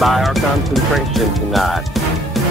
concentration tonight.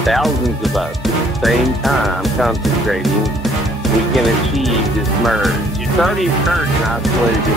Thousands of us at the same time concentrating, we can achieve this merge. It's already occurred in isolated.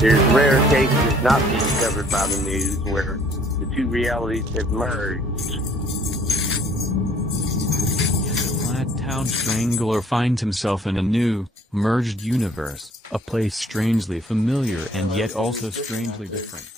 There's rare cases not being covered by the news where the two realities have merged. Flat Town Strangler finds himself in a new, merged universe, a place strangely familiar and yet also strangely different.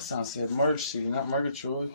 That sounds like Merge City, not Murgatroyd.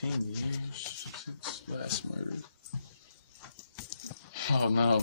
10 years since last murder. Oh no.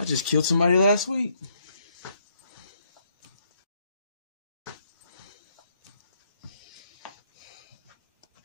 I just killed somebody last week.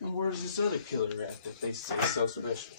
And where's this other killer at that they say is so special?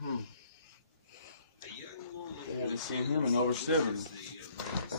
Hmm. They haven't seen him in over seven.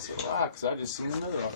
A lie, because I just seen another one.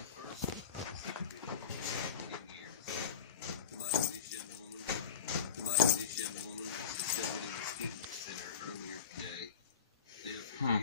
Hmm.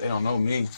They don't know me.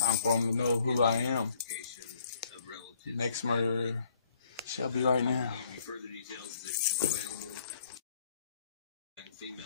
Time for them to know who I am. Next murderer shall be right now.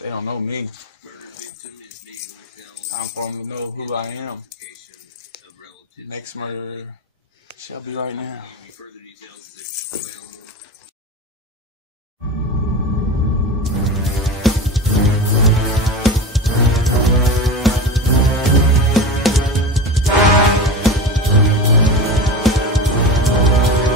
They don't know me. For them to know who I am. Next murderer shall be right now.